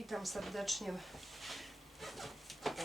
Witam serdecznie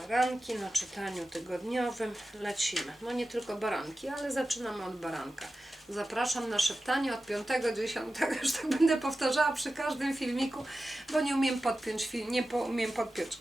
baranki na czytaniu tygodniowym. Lecimy. No nie tylko baranki, ale zaczynamy od baranka. Zapraszam na szeptanie od 5-10, już tak będę powtarzała przy każdym filmiku, bo nie umiem podpiąć, nie umiem podpiąć,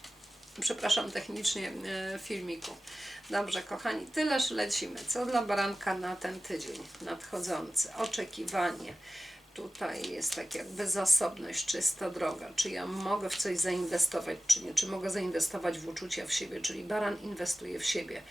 przepraszam technicznie, e, filmiku. Dobrze, kochani, tyleż lecimy. Co dla baranka na ten tydzień nadchodzący? Oczekiwanie. Tutaj jest tak jakby zasobność, czysta droga. Czy ja mogę w coś zainwestować, czy nie? Czy mogę zainwestować w uczucia w siebie? Czyli baran inwestuje w siebie.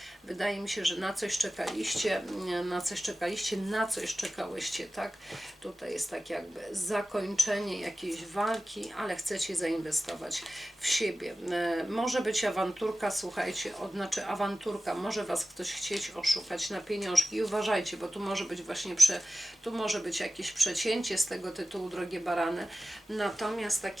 Wydaje mi się, że na coś czekaliście, na coś czekaliście, na coś czekałyście, tak? Tutaj jest tak jakby zakończenie jakiejś walki, ale chcecie zainwestować w siebie. E, Może być awanturka, słuchajcie, od, znaczy awanturka, może Was ktoś chcieć oszukać na pieniążki i uważajcie, bo tu może być właśnie prze, tu może być jakieś przecięcie z tego tytułu, drogie barany. Natomiast tak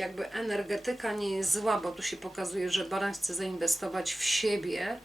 jakby energetyka nie jest zła, bo tu się pokazuje, że baran chce zainwestować w siebie,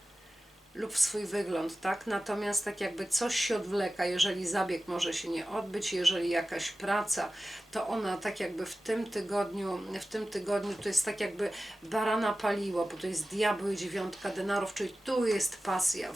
lub swój wygląd, tak? Natomiast tak jakby coś się odwleka, jeżeli zabieg może się nie odbyć, jeżeli jakaś praca, to ona tak jakby w tym tygodniu, w tym tygodniu to jest tak jakby barana paliło, bo to jest diabeł i dziewiątka denarów, czyli tu jest pasja.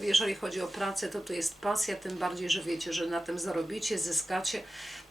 Jeżeli chodzi o pracę, to tu jest pasja, tym bardziej, że wiecie, że na tym zarobicie, zyskacie.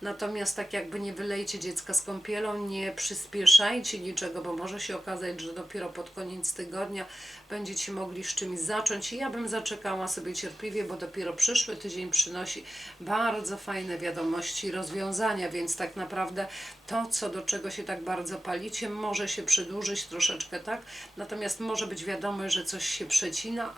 Natomiast tak jakby nie wylejcie dziecka z kąpielą, nie przyspieszajcie niczego, bo może się okazać, że dopiero pod koniec tygodnia będziecie mogli z czymś zacząć. I ja bym zaczekała sobie cierpliwie, bo dopiero przyszły tydzień przynosi bardzo fajne wiadomości rozwiązania, więc tak naprawdę to, co do czego się tak bardzo palicie, może się przedłużyć troszeczkę, tak? Natomiast może być wiadomość, że coś się przecina,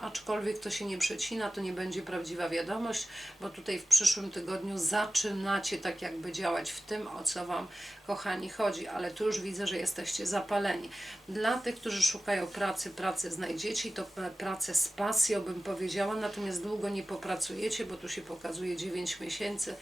aczkolwiek to się nie przecina, to nie będzie prawdziwa wiadomość, bo tutaj w przyszłym tygodniu zaczynacie tak jakby działać w tym, o co Wam, kochani, chodzi, ale tu już widzę, że jesteście zapaleni. Dla tych, którzy szukają pracy, pracę znajdziecie i to pracę z pasją, bym powiedziała, natomiast długo nie popracujecie, bo tu się pokazuje 9 miesięcy,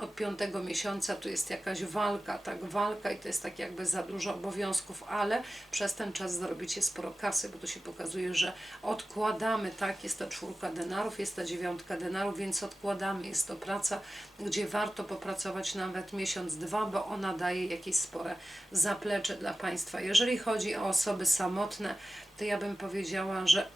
od piątego miesiąca tu jest jakaś walka, tak, walka i to jest tak jakby za dużo obowiązków, ale przez ten czas zarobicie sporo kasy, bo tu się pokazuje, że odkładamy, tak, jest ta czwórka denarów, jest ta dziewiątka denarów, więc odkładamy, jest to praca, gdzie warto popracować nawet miesiąc, dwa, bo ona daje jakieś spore zaplecze dla Państwa. Jeżeli chodzi o osoby samotne, to ja bym powiedziała, że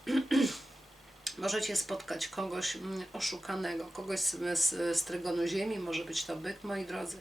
możecie spotkać kogoś mm, oszukanego, kogoś z, z, z trygonu ziemi, może być to byk, moi drodzy,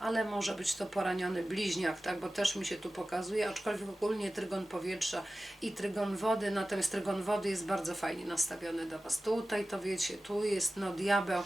ale może być to poraniony bliźniak, tak, bo też mi się tu pokazuje, aczkolwiek ogólnie trygon powietrza i trygon wody, natomiast trygon wody jest bardzo fajnie nastawiony do Was. Tutaj to wiecie, tu jest no diabeł,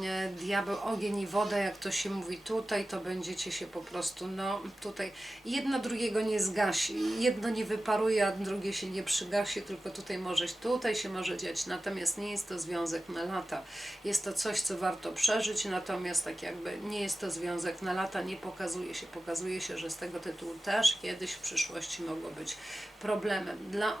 diabeł, ogień i woda, jak to się mówi, tutaj to będziecie się po prostu, no tutaj jedno drugiego nie zgasi, jedno nie wyparuje, a drugie się nie przygasi, tylko tutaj może, tutaj się może dziać, natomiast nie jest to związek na lata, jest to coś, co warto przeżyć, natomiast tak jakby nie jest to związek na lata, nie pokazuje się, pokazuje się, że z tego tytułu też kiedyś w przyszłości mogło być problemem. Dla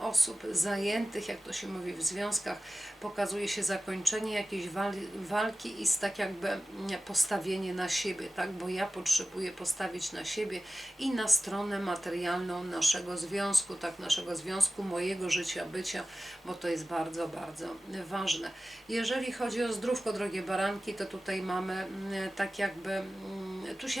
osób zajętych, jak to się mówi w związkach, pokazuje się zakończenie jakiejś wal- walki i z tak jakby postawienie na siebie, tak, bo ja potrzebuję postawić na siebie i na stronę materialną naszego związku, tak, naszego związku, mojego życia, bycia, bo to jest bardzo, bardzo ważne. Jeżeli chodzi o zdrówko, drogie baranki, to tutaj mamy mm, tak jakby, mm, tu się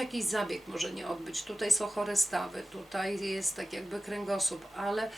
jakiś zabieg może nie odbyć, tutaj są chore stawy, tutaj jest tak jakby kręgosłup, ale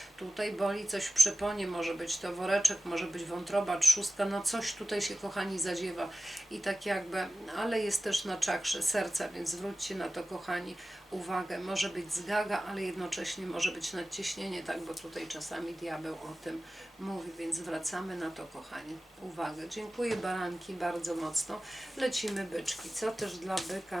tutaj boli coś w przeponie, może być to woreczek, może być wątroba, trzustka, no coś tutaj się kochani zadziewa. I tak jakby, ale jest też na czakrze serca, więc zwróćcie na to kochani uwagę, może być zgaga, ale jednocześnie może być nadciśnienie, tak, bo tutaj czasami diabeł o tym mówi, więc zwracamy na to kochani uwagę. Dziękuję baranki bardzo mocno. Lecimy byczki, co też dla byka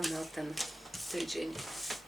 na ten tydzień?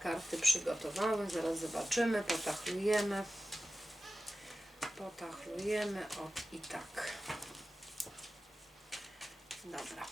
Karty przygotowały, zaraz zobaczymy, potachlujemy potachlujemy od i tak. Dobra.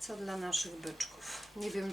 Co dla naszych byczków? Nie wiem,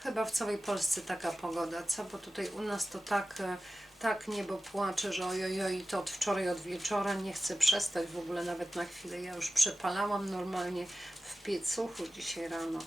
chyba w całej Polsce taka pogoda, co? Bo tutaj u nas to tak, e, tak niebo płacze, że ojojoj, to od wczoraj, od wieczora nie chcę przestać w ogóle nawet na chwilę. Ja już przepalałam normalnie w piecuchu dzisiaj rano.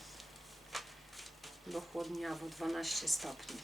Bo chłodniawo, 12 stopni.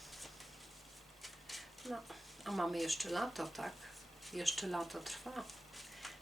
No, a mamy jeszcze lato, tak? Jeszcze lato trwa.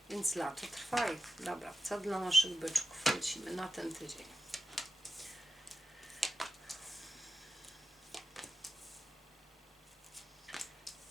Więc lato trwa. i- Dobra, co dla naszych byczków? Lecimy na ten tydzień.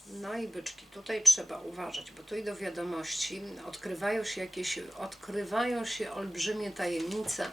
No i byczki, tutaj trzeba uważać, bo tu idą wiadomości, odkrywają się jakieś, odkrywają się olbrzymie tajemnice,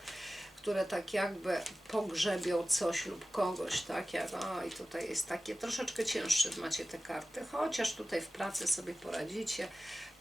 które tak jakby pogrzebią coś lub kogoś, tak jak, o i tutaj jest takie, troszeczkę cięższe macie te karty, chociaż tutaj w pracy sobie poradzicie,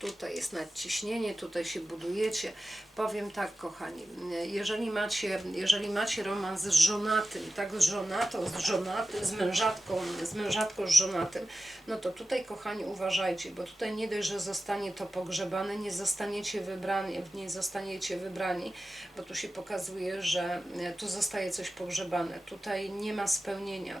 tutaj jest nadciśnienie, tutaj się budujecie. Powiem tak, kochani, jeżeli macie, jeżeli macie romans z żonatym, tak, z żonatą, z żonatym, z mężatką, z mężatką, z żonatym, no to tutaj, kochani, uważajcie, bo tutaj nie dość, że zostanie to pogrzebane, nie zostaniecie wybrani, nie zostaniecie wybrani, bo tu się pokazuje, że tu zostaje coś pogrzebane, tutaj nie ma spełnienia,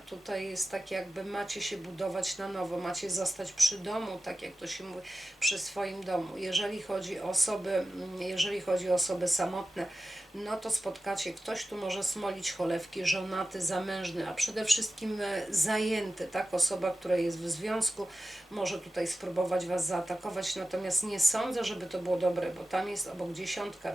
tutaj jest tak jakby macie się budować na nowo, macie zostać przy domu, tak jak to się mówi, przy swoim domu. Jeżeli chodzi o osoby, mm, jeżeli chodzi o osoby samotne, no to spotkacie, ktoś tu może smolić cholewki, żonaty, zamężny, a przede wszystkim e, zajęty, tak, osoba, która jest w związku, może tutaj spróbować Was zaatakować, natomiast nie sądzę, żeby to było dobre, bo tam jest obok dziesiątka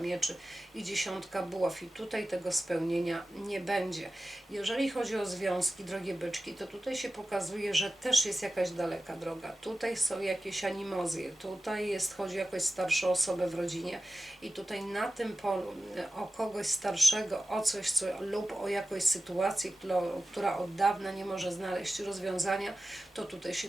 mieczy i dziesiątka buław i tutaj tego spełnienia nie będzie. Jeżeli chodzi o związki, drogie byczki, to tutaj się pokazuje, że też jest jakaś daleka droga. Tutaj są jakieś animozje, tutaj jest, chodzi o jakąś starszą osobę w rodzinie i tutaj na tym polu o kogoś starszego, o coś co, lub o jakąś sytuację, która, która od dawna nie może znaleźć rozwiązania, to tutaj się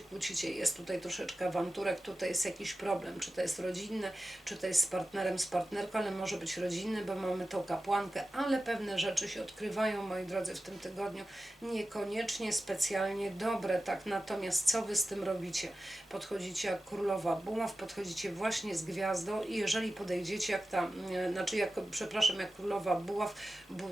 kłócicie. Jest tutaj troszeczkę awanturek, tutaj jest jakiś problem, czy to jest rodzinne, czy to jest z partnerem, z partnerką, ale może być rodzinny, bo mamy tą kapłankę, ale pewne rzeczy się odkrywają, moi drodzy, w tym tygodniu, niekoniecznie specjalnie dobre, tak, natomiast co Wy z tym robicie? Podchodzicie jak królowa buław, podchodzicie właśnie z gwiazdą i jeżeli podejdziecie jak ta, znaczy jak, przepraszam, królowa buław, bu, e,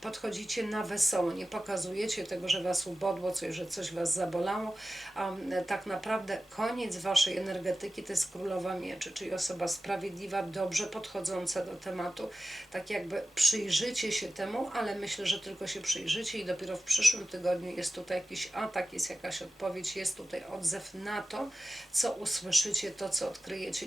podchodzicie na wesoło, nie pokazujecie tego, że Was ubodło, coś, że coś Was zabolało, a tak naprawdę koniec Waszej energetyki to jest królowa mieczy, czyli osoba sprawiedliwa, dobrze podchodząca do tematu, tak jakby przyjrzycie się temu, ale myślę, że tylko się przyjrzycie i dopiero w przyszłym tygodniu jest tutaj jakiś atak, jest jakaś odpowiedź, jest tutaj odzew na to, co usłyszycie, to co odkryjecie.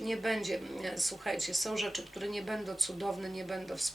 Nie będzie, słuchajcie, są rzeczy, które nie będą cudowne, nie będą wspaniałe,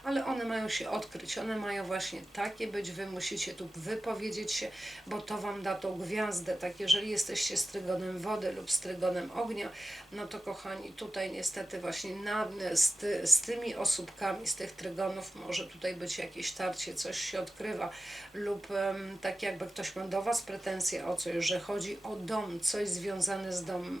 ale one mają się odkryć, one mają właśnie takie być, wy musicie tu wypowiedzieć się, bo to Wam da tą gwiazdę, tak jeżeli jesteście z trygonem wody lub z trygonem ognia, no to kochani, tutaj niestety właśnie na, z, ty, z tymi osóbkami, z tych trygonów może tutaj być jakieś tarcie, coś się odkrywa lub um, tak jakby ktoś ma do Was pretensje o coś, że chodzi o dom, coś związane z domem,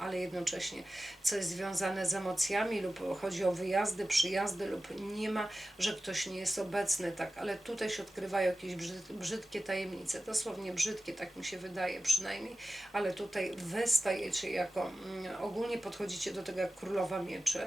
ale jednocześnie coś związane z emocjami lub chodzi o wyjazdy, przyjazdy lub nie ma, że ktoś nie jest obecny, tak, ale tutaj się odkrywają jakieś brzyd, brzydkie tajemnice, dosłownie brzydkie, tak mi się wydaje przynajmniej, ale tutaj wy stajecie jako, mm, ogólnie podchodzicie do tego jak królowa mieczy,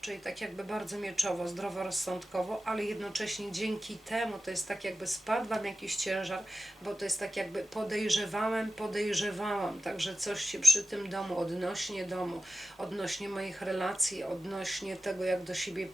czyli tak jakby bardzo mieczowo, zdroworozsądkowo, ale jednocześnie dzięki temu to jest tak jakby spadł Wam jakiś ciężar, bo to jest tak jakby podejrzewałem, podejrzewałam, także coś się przy tym domu, odnośnie domu, odnośnie moich relacji, odnośnie tego, jak do siebie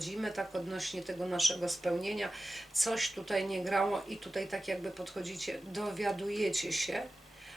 podchodzimy, tak odnośnie tego naszego spełnienia, coś tutaj nie grało i tutaj tak jakby podchodzicie, dowiadujecie się,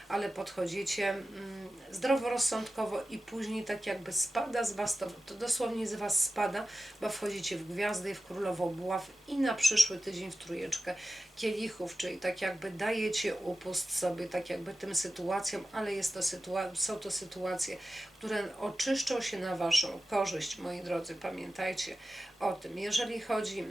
ale podchodzicie mm, zdroworozsądkowo i później tak jakby spada z Was, to, to dosłownie z Was spada, bo wchodzicie w gwiazdy w królową buław i na przyszły tydzień w trójeczkę kielichów, czyli tak jakby dajecie upust sobie, tak jakby tym sytuacjom, ale jest to sytua- są to sytuacje, które oczyszczą się na Waszą korzyść, moi drodzy, pamiętajcie o tym. Jeżeli chodzi,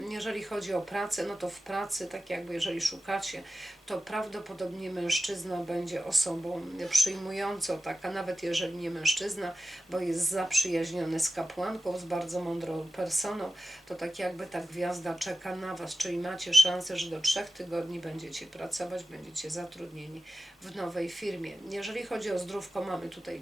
jeżeli chodzi o pracę, no to w pracy, tak jakby jeżeli szukacie, to prawdopodobnie mężczyzna będzie osobą przyjmującą, taka nawet jeżeli nie mężczyzna, bo jest zaprzyjaźniony z kapłanką, z bardzo mądrą personą, to tak jakby ta gwiazda czeka na Was, czyli macie szansę, że do trzech tygodni będziecie pracować, będziecie zatrudnieni w nowej firmie. Jeżeli chodzi o zdrówko, mamy tutaj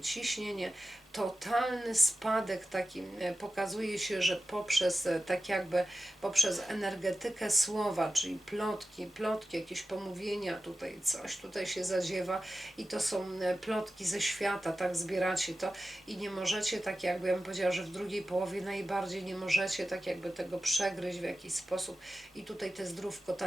ciśnienie, totalny spadek taki e, pokazuje się, że poprzez e, tak jakby poprzez energetykę słowa, czyli plotki, plotki, jakieś pomówienia tutaj, coś tutaj się zadziewa i to są e, plotki ze świata, tak zbieracie to i nie możecie tak jakby, ja bym powiedziała, że w drugiej połowie najbardziej nie możecie tak jakby tego przegryźć w jakiś sposób i tutaj te zdrówko, ta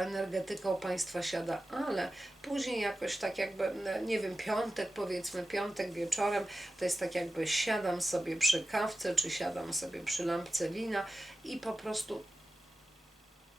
energetyka u Państwa siada, ale później jakoś tak jakby, nie wiem, piątek powiedzmy, piątek wieczorem, to jest tak jakby siadam sobie przy kawce, czy siadam sobie przy lampce wina i po prostu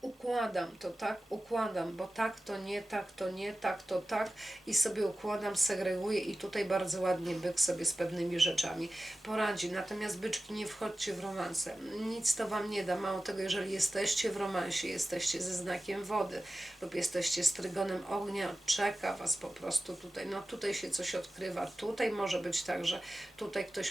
układam to tak, układam, bo tak to nie, tak to nie, tak to tak i sobie układam, segreguję i tutaj bardzo ładnie byk sobie z pewnymi rzeczami poradzi. Natomiast byczki nie wchodźcie w romanse. Nic to wam nie da. Mało tego, jeżeli jesteście w romansie, jesteście ze znakiem wody lub jesteście z trygonem ognia, czeka was po prostu tutaj. No tutaj się coś odkrywa. Tutaj może być tak, że tutaj ktoś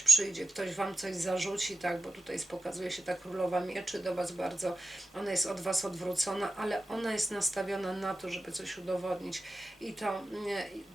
przyjdzie, ktoś wam coś zarzuci, tak, bo tutaj pokazuje się ta królowa mieczy do was bardzo, ona jest od was odwrócona, ale ona jest nastawiona na to, żeby coś udowodnić. I to,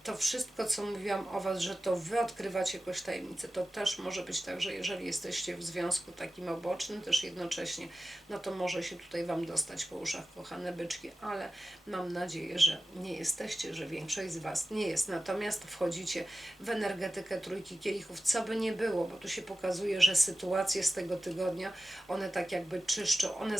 to wszystko, co mówiłam o was, że to wy odkrywacie jakąś tajemnicę, to też może być tak, że jeżeli jesteście w związku takim obocznym, też jednocześnie, no to może się tutaj wam dostać po uszach, kochane byczki, ale mam nadzieję, że nie jesteście, że większość z was nie jest. Natomiast wchodzicie w energetykę trójki kielichów, co by nie było, bo tu się pokazuje, że sytuacje z tego tygodnia, one tak jakby czyszczą, one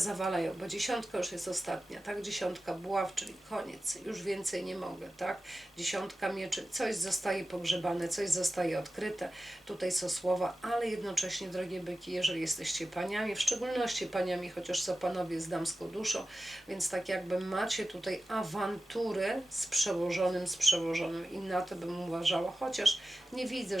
zawalają, bo dziesiątka już jest ostatnia, tak? Dziesiątka buław, czyli koniec, już więcej nie mogę, tak? Dziesiątka mieczy, coś zostaje pogrzebane, coś zostaje odkryte, tutaj są słowa, ale jednocześnie, drogie byki, jeżeli jesteście paniami, w szczególności paniami, chociaż są panowie z damską duszą, więc tak jakby macie tutaj awantury z przełożonym, z przełożonym i na to bym uważała, chociaż nie widzę,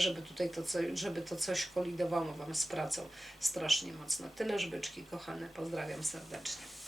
żeby tutaj to, co, żeby to coś kolidowało Wam z pracą strasznie mocno. Tyleż byczki, kochane, pozdrawiam serdecznie.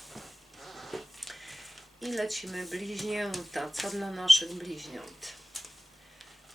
I lecimy bliźnięta. Co dla naszych bliźniąt?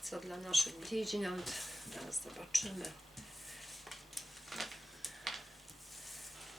Co dla naszych bliźniąt? Teraz zobaczymy.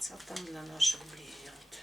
Co tam dla naszych bliźniąt?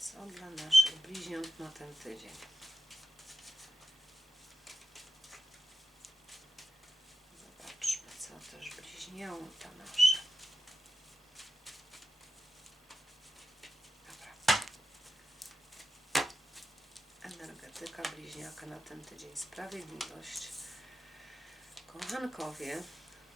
Co dla naszych bliźniąt na ten tydzień? Zobaczmy, co też bliźniąta nasze. Dobra. Energetyka bliźniaka na ten tydzień. Sprawiedliwość. Kochankowie.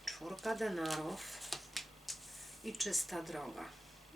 Czwórka denarów. I czysta droga.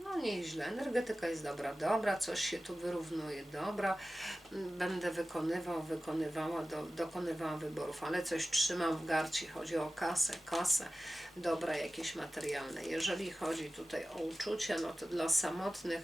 No nieźle, energetyka jest dobra, dobra, coś się tu wyrównuje, dobra, będę wykonywał, wykonywała, do, dokonywała wyborów, ale coś trzymam w garści, chodzi o kasę, kasę, dobra jakieś materialne. Jeżeli chodzi tutaj o uczucia, no to dla samotnych,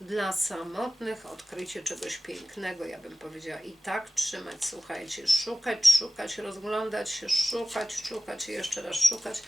dla samotnych odkrycie czegoś pięknego, ja bym powiedziała, i tak trzymać, słuchajcie, szukać, szukać, rozglądać się, szukać, szukać i jeszcze raz szukać,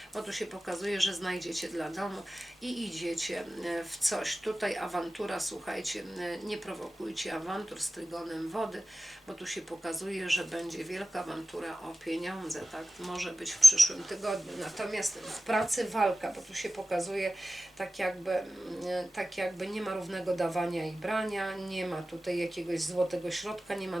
bo tu się pokazuje, że znajdziecie dla domu i idziecie e, w coś. Tutaj awantura, słuchajcie, e, nie prowokujcie awantur z trygonem wody, bo tu się pokazuje, że będzie wielka awantura o pieniądze, tak? Może być w przyszłym tygodniu. Natomiast w pracy walka, bo tu się pokazuje tak jakby, mm, tak jakby nie ma równego dawania i brania, nie ma tutaj jakiegoś złotego środka, nie ma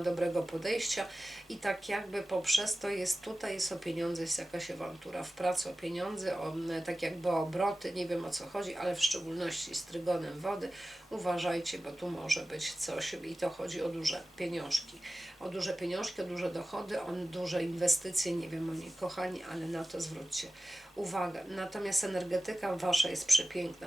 dobrego podejścia i tak jakby poprzez to jest tutaj jest o pieniądze, jest jakaś awantura w pracy o pieniądze, o mm, tak jakby o obroty, nie wiem o co chodzi, ale w szczególności z trygonem wody uważajcie, bo tu może być coś i to chodzi o duże pieniążki. O duże pieniążki, o duże dochody, o duże inwestycje, nie wiem o nie kochani, ale na to zwróćcie uwagę. Natomiast energetyka wasza jest przepiękna.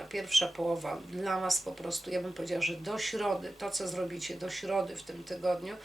Pierwsza połowa dla was po prostu, ja bym powiedziała, że do środy, to co zrobicie do środy w tym tygodniu,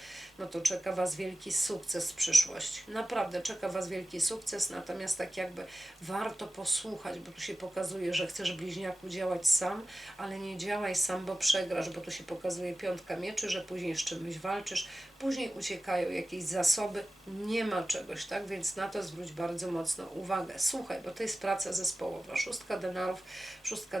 no to czeka was wielki sukces w przyszłości. Naprawdę czeka was wielki sukces, natomiast tak jakby warto posłuchać, bo tu się pokazuje, że chcesz bliźniaku działać sam, ale nie działaj sam, bo przegrasz, bo tu się pokazuje piątka mieczy, że później z czymś walczysz, później uciekają jakieś zasoby, nie ma czegoś, tak? Więc na to zwróć bardzo mocno uwagę. Słuchaj, bo to jest praca zespołowa. Szóstka denarów, szóstka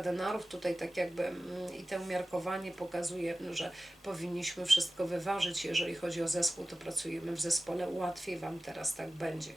denarów, tutaj tak jakby mm, i to umiarkowanie pokazuje, że powinniśmy wszystko wyważyć. Jeżeli chodzi o zespół, to pracujemy w zespole, łatwiej Wam teraz tak będzie.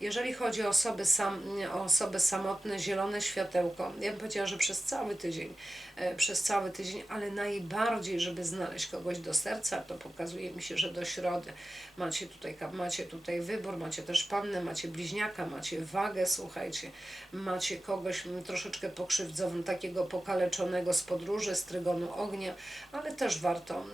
Jeżeli chodzi o osoby, sam, o osoby samotne, zielone światełko, ja bym powiedziała, że przez cały tydzień, e, przez cały tydzień, ale najbardziej, żeby znaleźć kogoś do serca, to pokazuje mi się, że do środy macie tutaj, macie tutaj wybór, macie też pannę, macie bliźniaka, macie wagę, słuchajcie, macie kogoś troszeczkę pokrzywdzonym, takiego pokaleczonego z podróży, z trygonu ognia, ale też warto,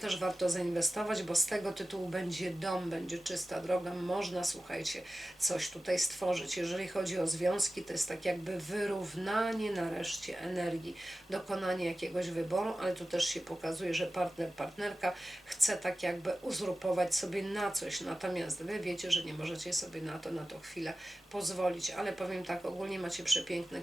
też warto zainwestować, bo z tego tytułu będzie dom, będzie czysta droga, można, słuchajcie, coś tutaj stworzyć. Jeżeli chodzi o związki, to jest tak jakby wyrównanie nareszcie energii, dokonanie jakiegoś wyboru, ale tu też się pokazuje, że partner, partnerka chce tak jakby uzurpować sobie na coś, natomiast Wy wiecie, że nie możecie sobie na to, na to chwilę pozwolić, ale powiem tak, ogólnie macie przepiękne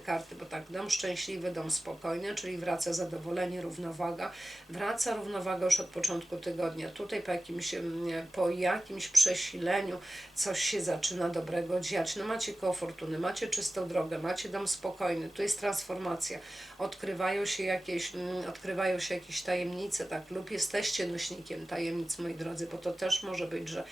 karty, bo tak, dom szczęśliwy, dom spokojny, czyli wraca zadowolenie, równowaga, wraca równowaga już od początku tygodnia, tutaj po jakimś, mm, po jakimś przesileniu coś się zaczyna dobrego dziać, no macie koło fortuny, macie czystą drogę, macie dom spokojny, tu jest transformacja, odkrywają się jakieś, mm, odkrywają się jakieś tajemnice, tak, lub jesteście nośnikiem tajemnic, moi drodzy, bo to też może być, że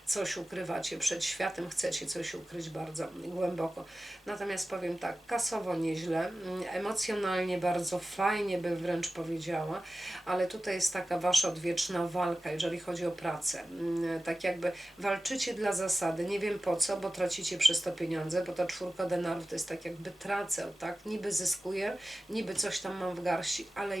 coś ukrywacie przed światem, chcecie coś ukryć bardzo głęboko. Natomiast powiem tak, kasowo nieźle, mm, emocjonalnie bardzo fajnie bym wręcz powiedziała, ale tutaj jest taka wasza odwieczna walka, jeżeli chodzi o pracę. Mm, Tak jakby walczycie dla zasady, nie wiem po co, bo tracicie przez to pieniądze, bo ta czwórka denarów to jest tak jakby tracę, tak? Niby zyskuję, niby coś tam mam w garści, ale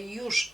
już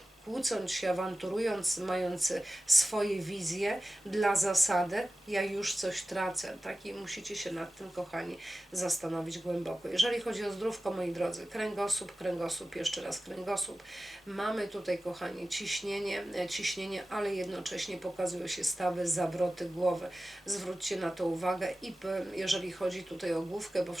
kłócąc się, awanturując, mając swoje wizje dla zasady, ja już coś tracę, tak? I musicie się nad tym, kochani, zastanowić głęboko. Jeżeli chodzi o zdrówko, moi drodzy, kręgosłup, kręgosłup, jeszcze raz kręgosłup, mamy tutaj, kochani, ciśnienie, e, ciśnienie, ale jednocześnie pokazują się stawy, zawroty głowy. Zwróćcie na to uwagę i jeżeli chodzi tutaj o główkę, bo w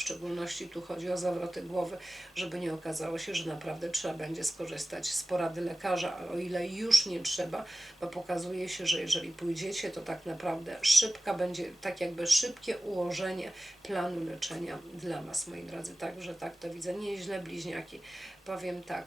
szczególności tu chodzi o zawroty głowy, żeby nie okazało się, że naprawdę trzeba będzie skorzystać z porady lekarza, o ile już nie trzeba, bo pokazuje się, że jeżeli pójdziecie, to tak naprawdę szybka będzie, tak jakby szybkie ułożenie planu leczenia dla Was, moi drodzy. Także tak to widzę. Nieźle bliźniaki. Powiem tak,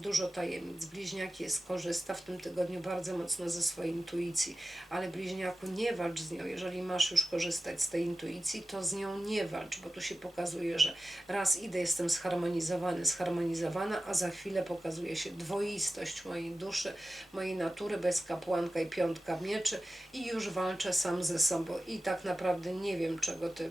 dużo tajemnic. Bliźniaki skorzysta w tym tygodniu bardzo mocno ze swojej intuicji, ale bliźniaku nie walcz z nią. Jeżeli masz już korzystać z tej intuicji, to z nią nie walcz, bo tu się pokazuje, że raz idę, jestem zharmonizowany, zharmonizowana, a za chwilę pokazuje się dwoistość mojej duszy, mojej natury, bez kapłanka i piątka mieczy i już walczę sam ze sobą i tak naprawdę nie wiem, czego ty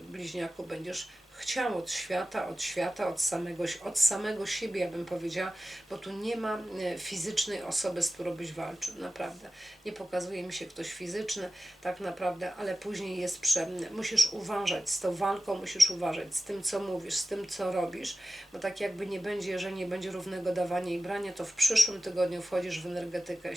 bliźniaku będziesz chciał od świata, od świata, od samego, od samego siebie, ja bym powiedziała, bo tu nie ma e, fizycznej osoby, z którą byś walczył, naprawdę. Nie pokazuje mi się ktoś fizyczny, tak naprawdę, ale później jest prze... Musisz uważać z tą walką, musisz uważać z tym, co mówisz, z tym, co robisz, bo tak jakby nie będzie, jeżeli nie będzie równego dawania i brania, to w przyszłym tygodniu wchodzisz w energetykę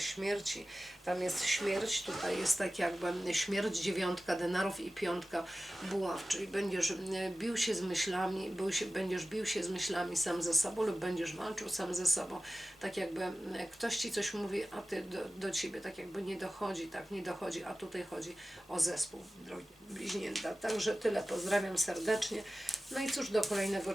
śmierci, tam jest śmierć, tutaj jest tak jakby śmierć, dziewiątka denarów i piątka buław, czyli będziesz e, bił się z myślami, się, będziesz bił się z myślami sam ze sobą lub będziesz walczył sam ze sobą, tak jakby e, ktoś Ci coś mówi, a Ty do, do Ciebie. Tak jakby nie dochodzi, tak nie dochodzi, a tutaj chodzi o zespół, drogi bliźnięta. Także tyle, pozdrawiam serdecznie. No i cóż do kolejnego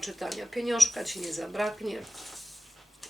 czytania, pieniążka Ci nie zabraknie,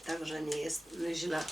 także nie jest źle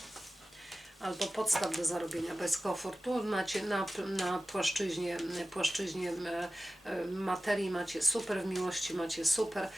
albo podstaw do zarobienia bez komfortu. Macie na, na płaszczyźnie, płaszczyźnie e, e, materii macie super, w miłości macie super,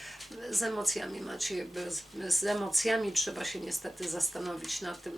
z emocjami macie, z, emocjami trzeba się niestety zastanowić nad tym,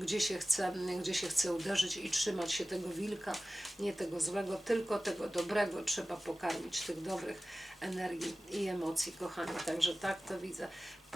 gdzie się chce, gdzie się chce uderzyć i trzymać się tego wilka, nie tego złego, tylko tego dobrego trzeba pokarmić, tych dobrych energii i emocji, kochani. Także tak to widzę.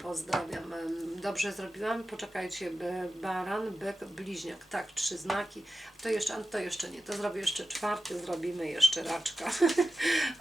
Pozdrawiam. Dobrze zrobiłam? Poczekajcie. Baran, byk, bliźniak. Tak, trzy znaki. To jeszcze, to jeszcze nie. To zrobię jeszcze czwarty. Zrobimy jeszcze raczka.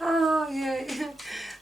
Ojej.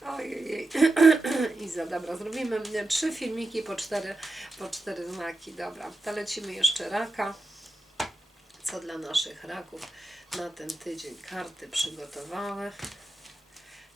Ojej. Iza, dobra. Zrobimy trzy filmiki po cztery, po cztery znaki. Dobra. To lecimy jeszcze raka. Co dla naszych raków na ten tydzień karty przygotowały.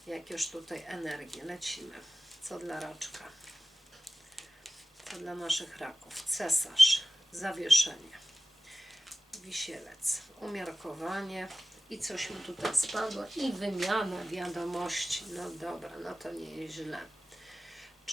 Jakież tutaj energię. Lecimy. Co dla raczka? To dla naszych raków. Cesarz, zawieszenie, wisielec, umiarkowanie i coś mi tutaj spadło i wymiana wiadomości. No dobra, no to nie jest źle.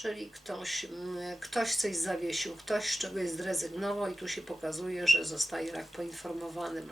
Czyli ktoś, mm, ktoś coś zawiesił, ktoś z czegoś zrezygnował i tu się pokazuje, że zostaje rak poinformowany,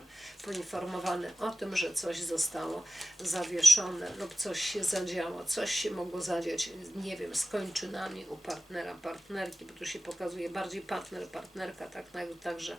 poinformowany o tym, że coś zostało zawieszone lub coś się zadziało, coś się mogło zadziać, nie wiem, z kończynami u partnera, partnerki, bo tu się pokazuje bardziej partner, partnerka, tak, tak, także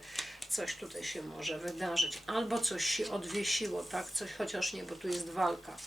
coś tutaj się może wydarzyć, albo coś się odwiesiło, tak, coś, chociaż nie, bo tu jest walka.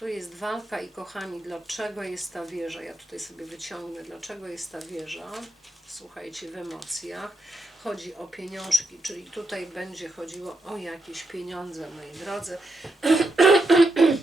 Tu jest walka i kochani, dlaczego jest ta wieża? Ja tutaj sobie wyciągnę, dlaczego jest ta wieża. Słuchajcie, w emocjach. Chodzi o pieniążki, czyli tutaj będzie chodziło o jakieś pieniądze, moi drodzy.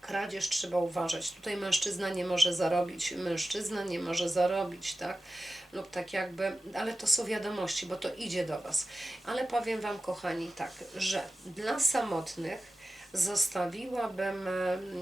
Kradzież trzeba uważać. Tutaj mężczyzna nie może zarobić, mężczyzna nie może zarobić, tak? Lub tak jakby, ale to są wiadomości, bo to idzie do Was. Ale powiem Wam, kochani, tak, że dla samotnych zostawiłabym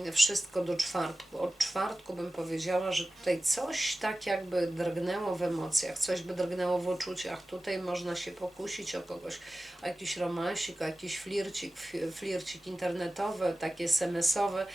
e, wszystko do czwartku. Od czwartku bym powiedziała, że tutaj coś tak jakby drgnęło w emocjach, coś by drgnęło w uczuciach. Tutaj można się pokusić o kogoś, o jakiś romansik, o jakiś flircik, flircik internetowy, taki SMS-owy,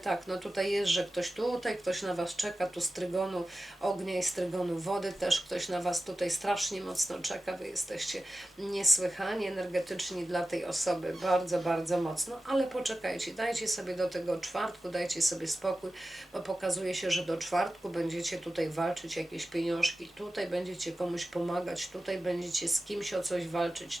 tak, no tutaj jest, że ktoś tutaj, ktoś na Was czeka, tu z trygonu ognia i z trygonu wody też ktoś na Was tutaj strasznie mocno czeka, Wy jesteście niesłychanie energetyczni dla tej osoby, bardzo, bardzo mocno, ale poczekajcie, dajcie sobie do tego czwartku, dajcie sobie spokój, bo pokazuje się, że do czwartku będziecie tutaj walczyć jakieś pieniążki, tutaj będziecie komuś pomagać, tutaj będziecie z kimś o coś walczyć,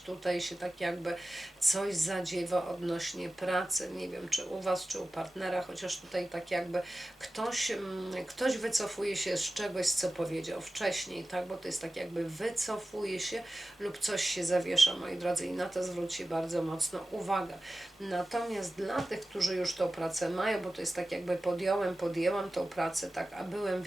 tutaj się tak jakby coś zadziewa odnośnie pracy, nie wiem, czy u Was, czy u partnera, chociaż tutaj tak jakby ktoś, mm, ktoś wycofuje się z czegoś, co powiedział wcześniej, tak, bo to jest tak jakby wycofuje się lub coś się zawiesza, moi drodzy, i na to zwróćcie bardzo mocno uwagę. Natomiast dla tych, którzy już tą pracę mają, bo to jest tak jakby podjąłem, podjęłam tą pracę, tak, a byłem w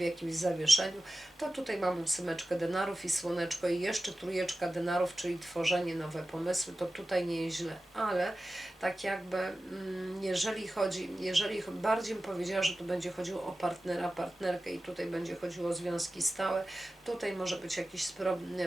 jakimś zawieszeniu, to tutaj mam ósemeczkę denarów i słoneczko i jeszcze trójeczka denarów, czyli tworzenie nowe pomysły, to tutaj nie jest źle, ale tak jakby mm, jeżeli chodzi, jeżeli bardziej bym powiedziała, że tu będzie chodziło o partnera, partnerkę i tutaj będzie chodziło o związki stałe, tutaj może być jakiś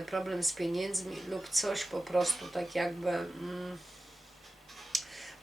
problem z pieniędzmi lub coś po prostu tak jakby mm,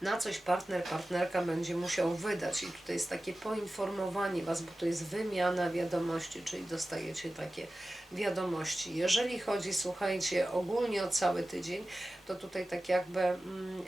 na coś partner, partnerka będzie musiał wydać i tutaj jest takie poinformowanie Was, bo to jest wymiana wiadomości, czyli dostajecie takie wiadomości. Jeżeli chodzi, słuchajcie, ogólnie o cały tydzień, to tutaj tak jakby mm,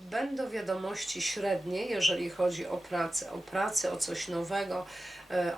będą wiadomości średnie, jeżeli chodzi o pracę, o pracę, o coś nowego,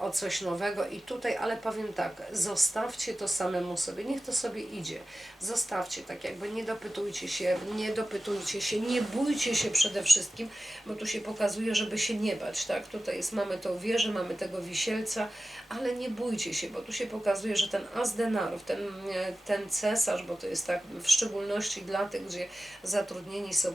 o coś nowego. I tutaj, ale powiem tak, zostawcie to samemu sobie, niech to sobie idzie, zostawcie, tak jakby nie dopytujcie się, nie dopytujcie się, nie bójcie się przede wszystkim, bo tu się pokazuje, żeby się nie bać, tak, tutaj jest, mamy tą wieżę, mamy tego wisielca, ale nie bójcie się, bo tu się pokazuje, że ten as denarów, ten, e, ten cesarz, bo to jest tak w szczególności dla tych, gdzie zatrudnieni są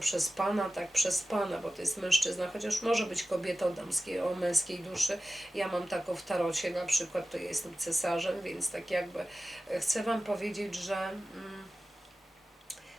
przez Pana, tak przez Pana, bo to jest mężczyzna, chociaż może być kobieta o damskiej, o męskiej duszy. Ja mam taką w tarocie na przykład, to ja jestem cesarzem, więc tak jakby chcę Wam powiedzieć, że mm,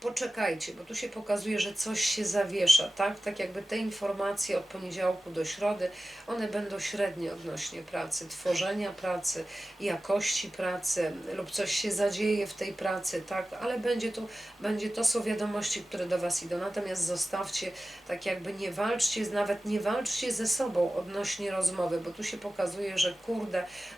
poczekajcie, bo tu się pokazuje, że coś się zawiesza, tak? Tak jakby te informacje od poniedziałku do środy, one będą średnie odnośnie pracy, tworzenia pracy, jakości pracy lub coś się zadzieje w tej pracy, tak? Ale będzie to, będzie to są wiadomości, które do Was idą. Natomiast zostawcie, tak jakby nie walczcie, nawet nie walczcie ze sobą odnośnie rozmowy, bo tu się pokazuje, że kurde,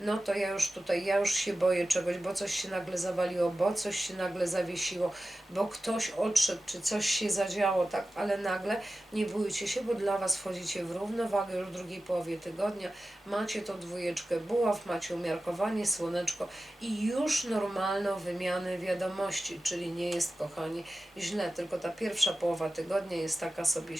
no to ja już tutaj, ja już się boję czegoś, bo coś się nagle zawaliło, bo coś się nagle zawiesiło, bo ktoś odszedł, czy coś się zadziało, tak, ale nagle nie bójcie się, bo dla Was wchodzicie w równowagę już w drugiej połowie tygodnia, macie tą dwójeczkę buław, macie umiarkowanie, słoneczko i już normalną wymianę wiadomości, czyli nie jest, kochani, źle, tylko ta pierwsza połowa tygodnia jest taka sobie,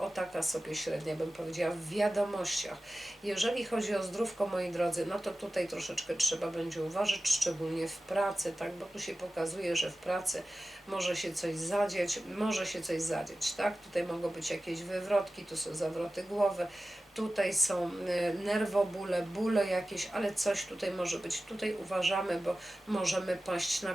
o taka sobie średnia, bym powiedziała, w wiadomościach. Jeżeli chodzi o zdrówko, moi drodzy, no to tutaj troszeczkę trzeba będzie uważać, szczególnie w pracy, tak, bo tu się pokazuje, że w pracy może się coś zadziać, może się coś zadziać, tak? Tutaj mogą być jakieś wywrotki, tu są zawroty głowy, tutaj są y, nerwobóle, bóle jakieś, ale coś tutaj może być. Tutaj uważamy, bo możemy paść na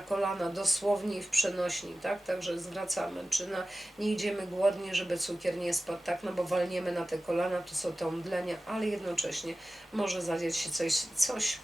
kolana, dosłownie w przenośni, tak? Także zwracamy, czy na, nie idziemy głodnie, żeby cukier nie spadł, tak? No bo walniemy na te kolana, to są te omdlenia, ale jednocześnie może zadziać się coś, coś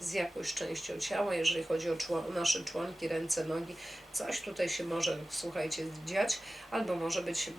z jakąś częścią ciała, jeżeli chodzi o czło- nasze członki, ręce, nogi, coś tutaj się może, słuchajcie, dziać, albo może być,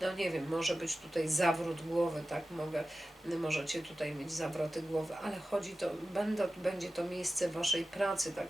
no nie wiem, może być tutaj zawrót głowy, tak, mogę, możecie tutaj mieć zawroty głowy, ale chodzi to, będą, będzie to miejsce waszej pracy, tak,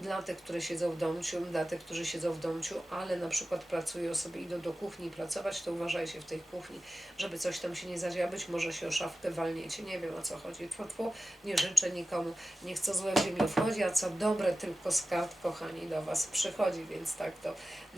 dla tych, które siedzą w domciu, dla tych, którzy siedzą w domciu, ale na przykład pracują sobie, idą do kuchni pracować, to uważajcie w tej kuchni, żeby coś tam się nie zadziało, być może się o szafkę walniecie, nie wiem o co chodzi, tfu, tfu, nie życzę nikomu, niech co złe w wchodzi, a co dobre tylko z kochani, do Was przychodzi, więc tak to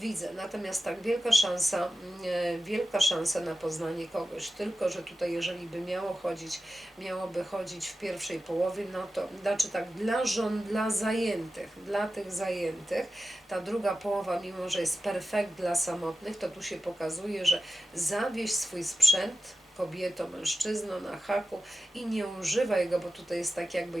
widzę. Natomiast tak, wielka szansa, e, wielka szansa na poznanie kogoś, tylko że tutaj jeżeli by miało chodzić, miałoby chodzić w pierwszej połowie, no to znaczy tak, dla żon, dla zajętych, dla tych zajętych, ta druga połowa, mimo że jest perfekt dla samotnych, to tu się pokazuje, że zawieź swój sprzęt, kobieto, mężczyzno na haku i nie używaj go, bo tutaj jest tak jakby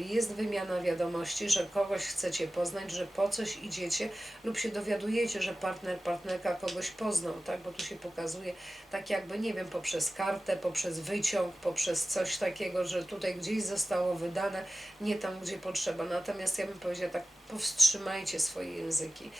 jest wymiana wiadomości, że kogoś chcecie poznać, że po coś idziecie lub się dowiadujecie, że partner, partnerka kogoś poznał, tak, bo tu się pokazuje tak jakby, nie wiem, poprzez kartę, poprzez wyciąg, poprzez coś takiego, że tutaj gdzieś zostało wydane, nie tam, gdzie potrzeba. Natomiast ja bym powiedziała tak, powstrzymajcie swoje języki.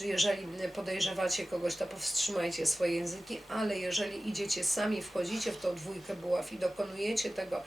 Jeżeli podejrzewacie kogoś, to powstrzymajcie swoje języki, ale jeżeli idziecie sami, wchodzicie w tą dwójkę buław i dokonujecie tego,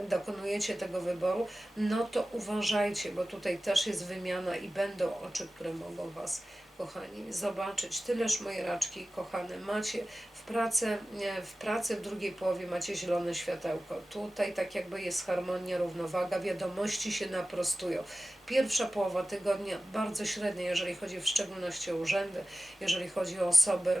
dokonujecie tego wyboru, no to uważajcie, bo tutaj też jest wymiana i będą oczy, które mogą Was kochani, zobaczyć. Tyleż moje raczki, kochane, macie w pracy, w pracy w drugiej połowie macie zielone światełko. Tutaj tak jakby jest harmonia, równowaga, wiadomości się naprostują. Pierwsza połowa tygodnia bardzo średnia, jeżeli chodzi w szczególności o urzędy, jeżeli chodzi o osoby,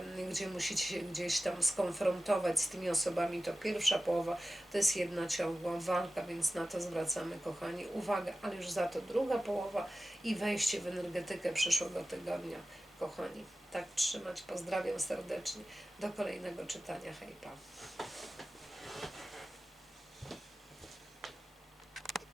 gdzie musicie się gdzieś tam skonfrontować z tymi osobami, to pierwsza połowa to jest jedna ciągła walka, więc na to zwracamy, kochani, uwagę, ale już za to druga połowa i wejście w energetykę przyszłego tygodnia, kochani. Tak trzymać. Pozdrawiam serdecznie. Do kolejnego czytania. Hej, pa.